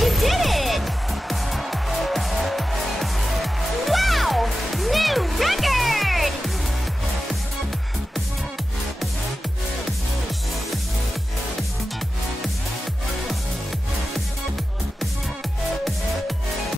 You did it!